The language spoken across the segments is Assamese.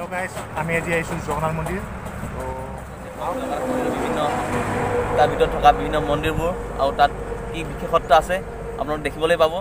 হেল্ল' গাইছ আমি আজি আহিছোঁ জগন্নাথ মন্দিৰ তো বিভিন্ন তাৰ ভিতৰত থকা বিভিন্ন মন্দিৰবোৰ আৰু তাত কি বিশেষত্ব আছে আপোনালোক দেখিবলৈ পাব।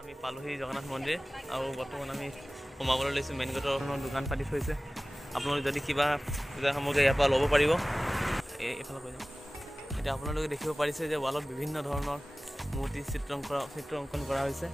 আমি পালোহি জগন্নাথ মন্দিৰ আৰু বৰ্তমান আমি সোমাবলৈ লৈছোঁ মেইন গেটৰ দোকান পাতি থৈছে। আপোনালোকে যদি কিবা পূজা সামগ্ৰী ইয়াৰ পৰা ল'ব পাৰিব। এই এইফালে কৈ যাওঁ। এতিয়া আপোনালোকে দেখিব পাৰিছে যে ৱালত বিভিন্ন ধৰণৰ মূৰ্তি চিত্ৰং কৰা চিত্ৰ অংকন কৰা হৈছে।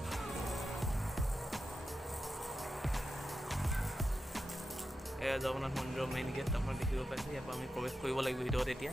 জগন্নাথ মন্দিৰৰ মেইন গেট আপোনালোকে দেখিব পাইছে ইয়াৰ পৰা আমি প্ৰৱেশ কৰিব লাগিব ভিতৰত এতিয়া।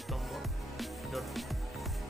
স্তম্ভ, ভিতৰত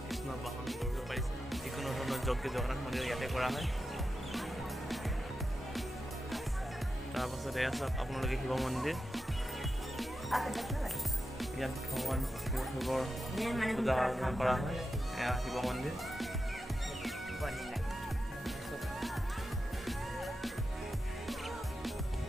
কৃষ্ণ বাহন কৰিব পাৰিছে। যিকোনো ধৰণৰ যজ্ঞ জগন্নাথ মন্দিৰ ইয়াতে কৰা হয়। তাৰপাছত এয়া চাওক আপোনালোকে শিৱ মন্দিৰ। ইয়াত ভগৱান শিৱ শিৱৰ পূজা অৰ্চনা কৰা হয়। এয়া শিৱ মন্দিৰ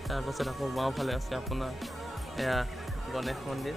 তাৰপাছত আকৌ বাওঁফালে আছে আপোনাৰ এয়া গণেশ মন্দিৰ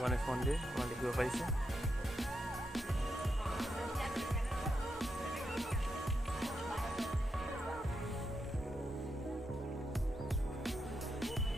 গণেশ মন্দিৰ আপোনাৰ দেখিব পাৰিছে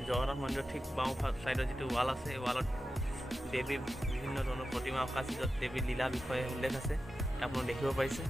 জগন্নাথ মন্দিৰৰ ঠিক বাওঁ ছাইডত যিটো ৱাল আছে এই ৱালত দেৱীৰ বিভিন্ন ধৰণৰ প্ৰতিমা অঁকা আছে য'ত দেৱীৰ লীলা বিষয়ে উল্লেখ আছে আপোনালোকে দেখিব পাৰিছে।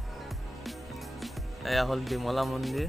এয়া হ'ল বিমলা মন্দিৰ।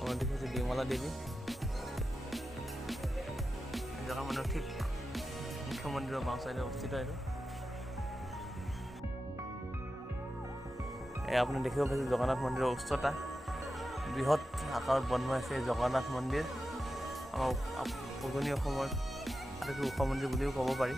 আমাৰ দেখিছে বিমলা দেৱী। জগন্নাথ মন্দিৰৰ ঠিক মুখ্য মন্দিৰৰ বাওঁ ছাইডে অৱস্থিত এইটো। এয়া আপুনি দেখিব পাইছে জগন্নাথ মন্দিৰৰ উচ্চতা। বৃহৎ আকাৰত বনোৱা হৈছে জগন্নাথ মন্দিৰ। আমাৰ উজনি অসমৰ আটাইতকৈ ওখ মন্দিৰ বুলিও ক'ব পাৰি।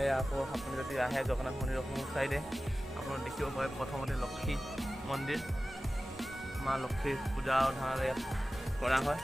এয়া আকৌ আপুনি যদি আহে জগন্নাথ মন্দিৰৰ অসমৰ ছাইডে আপোনালোকে দেখিব পাৰে প্ৰথমতে লক্ষী মন্দিৰ। মা লক্ষীৰ পূজা অৰ্চনা ইয়াত কৰা হয়।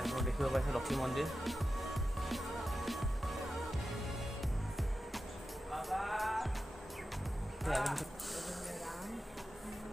আপোনালোকে দেখিব পাইছে লক্ষী মন্দিৰ।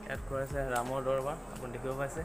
ইয়াত কৈ আছে ৰামৰ দৰবাৰ আপুনি দেখিব পাইছে।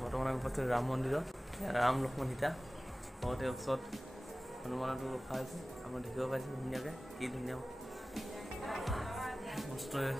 বৰ্তমান আমি পাইছোঁ ৰাম মন্দিৰত। ৰাম লক্ষ্মণ সীতা। লগতে ওচৰত হনুমানতো ৰখা হৈছে। আপুনি দেখিব পাইছে ধুনীয়াকৈ কি ধুনীয়া বস্তুৱে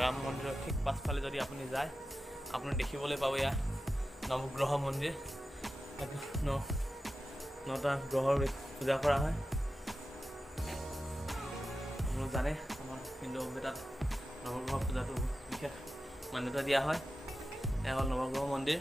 ৰাম মন্দিৰৰ ঠিক পাছফালে যদি আপুনি যায় আপুনি দেখিবলৈ পাব ইয়াত নৱগ্ৰহ মন্দিৰ। ন নটা গ্ৰহৰ পূজা কৰা হয়। আপোনালোক জানে আমাৰ হিন্দু সভ্যতাত নৱগ্ৰহ পূজাটো বিশেষ মান্যতা দিয়া হয়। এয়া হ'ল নৱগ্ৰহ মন্দিৰ।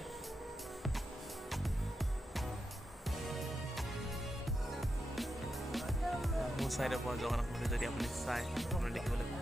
মোৰ ছাইডৰ পৰা জগন্নাথ মন্দিৰ যদি আপুনি চাই আপুনি দেখিবলৈ পাব।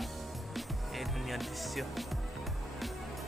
এই ধুনীয়া দৃশ্য।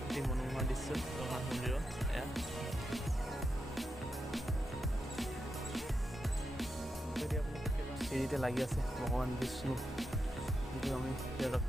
অতি মনোমোহা দৃশ্য জগন্নাথ মন্দিৰৰ এয়া। চিৰিতে লাগি আছে ভগৱান বিষ্ণু যিটো আমি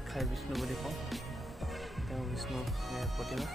খাই বিষ্ণু বুলি কওঁ। তেওঁ বিষ্ণু প্ৰতিমা।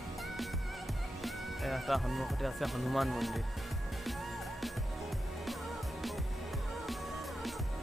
এয়া তাৰ সন্মুখতে আছে হনুমান মন্দিৰ।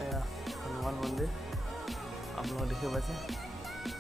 এয়া হনুমান মন্দিৰ। আপোনালোকে দেখিব পাইছে।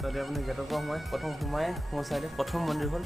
তাতে আপুনি গেটৰ পৰা সোমাই প্ৰথম সোমাই সোঁ চাইডে প্ৰথম মন্দিৰ হ'ল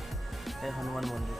এই হনুমান মন্দিৰ।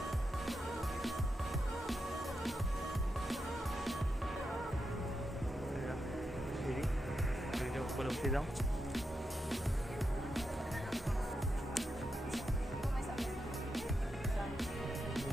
উঠি যাওঁ।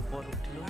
ऊपर उठेला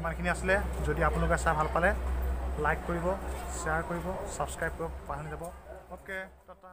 ইমানখিনি আছিলে যদি আপোনালোকে চাই ভাল পালে লাইক কৰিব শ্বেয়াৰ কৰিব ছাবস্ক্ৰাইব কৰিব পাহৰি যাব। অ'কে টাটা